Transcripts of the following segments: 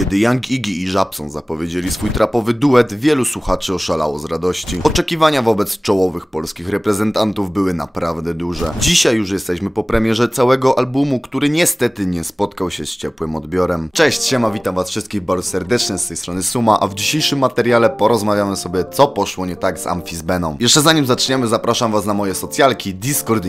Kiedy Young Iggy i Żabson zapowiedzieli swój trapowy duet, wielu słuchaczy oszalało z radości. Oczekiwania wobec czołowych polskich reprezentantów były naprawdę duże. Dzisiaj już jesteśmy po premierze całego albumu, który niestety nie spotkał się z ciepłym odbiorem. Cześć, siema, witam was wszystkich bardzo serdecznie z tej strony Suma, a w dzisiejszym materiale porozmawiamy sobie co poszło nie tak z Amfizbeną. Jeszcze zanim zaczniemy, zapraszam was na moje socjalki, Discord i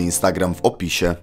Instagram w opisie.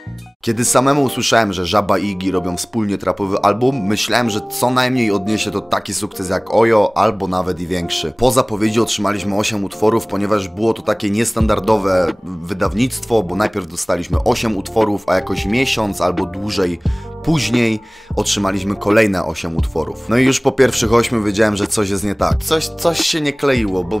Kiedy samemu usłyszałem, że Żaba i Iggy robią wspólnie trapowy album, myślałem, że co najmniej odniesie to taki sukces jak Ojo, albo nawet i większy. Po zapowiedzi otrzymaliśmy 8 utworów, ponieważ było to takie niestandardowe wydawnictwo, bo najpierw dostaliśmy 8 utworów, a jakoś miesiąc albo dłużej Później otrzymaliśmy kolejne 8 utworów. No i już po pierwszych 8 wiedziałem, że coś jest nie tak. Coś, coś się nie kleiło, bo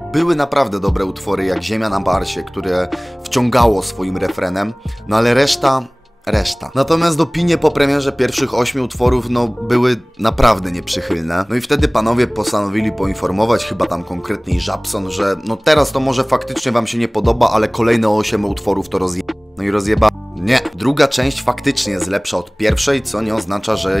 były naprawdę dobre utwory, jak Ziemia na Barsie, które wciągało swoim refrenem, no ale reszta reszta. Natomiast opinie po premierze pierwszych ośmiu utworów, no, były naprawdę nieprzychylne. No i wtedy panowie postanowili poinformować, chyba tam konkretniej Żabson, że no teraz to może faktycznie wam się nie podoba, ale kolejne osiem utworów to rozje... No i rozjeba... Nie. Druga część faktycznie jest lepsza od pierwszej, co nie oznacza, że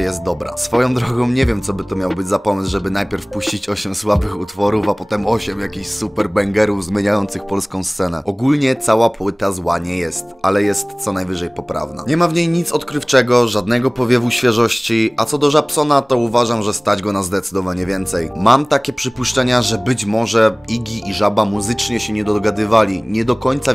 jest dobra. Swoją drogą nie wiem, co by to miał być za pomysł, żeby najpierw puścić 8 słabych utworów, a potem 8 jakichś super bangerów zmieniających polską scenę. Ogólnie cała płyta zła nie jest, ale jest co najwyżej poprawna. Nie ma w niej nic odkrywczego, żadnego powiewu świeżości, a co do Żabsona, to uważam, że stać go na zdecydowanie więcej. Mam takie przypuszczenia, że być może Iggy i Żaba muzycznie się nie dogadywali, nie do końca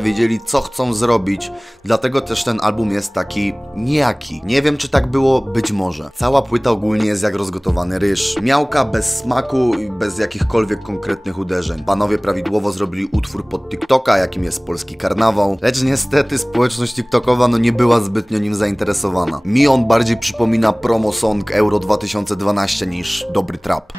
wiedzieli, co chcą zrobić, dlatego też ten album jest taki nijaki. Nie wiem, czy tak było, być może. Cała płyta ogólnie jest jak rozgotowany ryż. Miałka bez smaku i bez jakichkolwiek konkretnych uderzeń. Panowie prawidłowo zrobili utwór pod TikToka, jakim jest polski karnawał, lecz niestety społeczność TikTokowa no nie była zbytnio nim zainteresowana. Mi on bardziej przypomina promo song Euro 2012 niż dobry trap.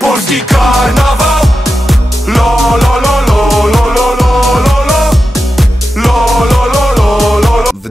Polski karnawał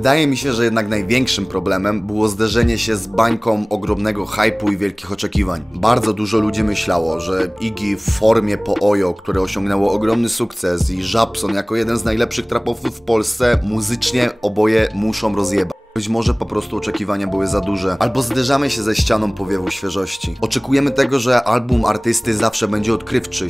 Wydaje mi się, że jednak największym problemem było zderzenie się z bańką ogromnego hypu i wielkich oczekiwań. Bardzo dużo ludzi myślało, że Iggy w formie po Ojo, które osiągnęło ogromny sukces i Żabson jako jeden z najlepszych trapowców w Polsce, muzycznie oboje muszą rozjebać. Być może po prostu oczekiwania były za duże, albo zderzamy się ze ścianą powiewu świeżości. Oczekujemy tego, że album artysty zawsze będzie odkrywczy,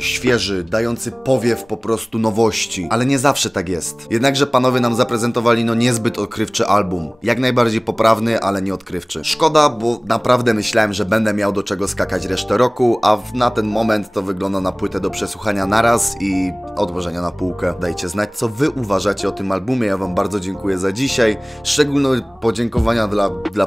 świeży, dający powiew po prostu nowości, ale nie zawsze tak jest. Jednakże panowie nam zaprezentowali no niezbyt odkrywczy album. Jak najbardziej poprawny, ale nie odkrywczy. Szkoda, bo naprawdę myślałem, że będę miał do czego skakać resztę roku, a na ten moment to wygląda na płytę do przesłuchania naraz i odłożenia na półkę. Dajcie znać, co wy uważacie o tym albumie. Ja wam bardzo dziękuję za dzisiaj. Szczególne podziękowania dla, dla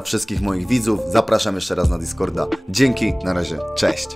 wszystkich moich widzów. Zapraszam jeszcze raz na Discorda. Dzięki, na razie, cześć.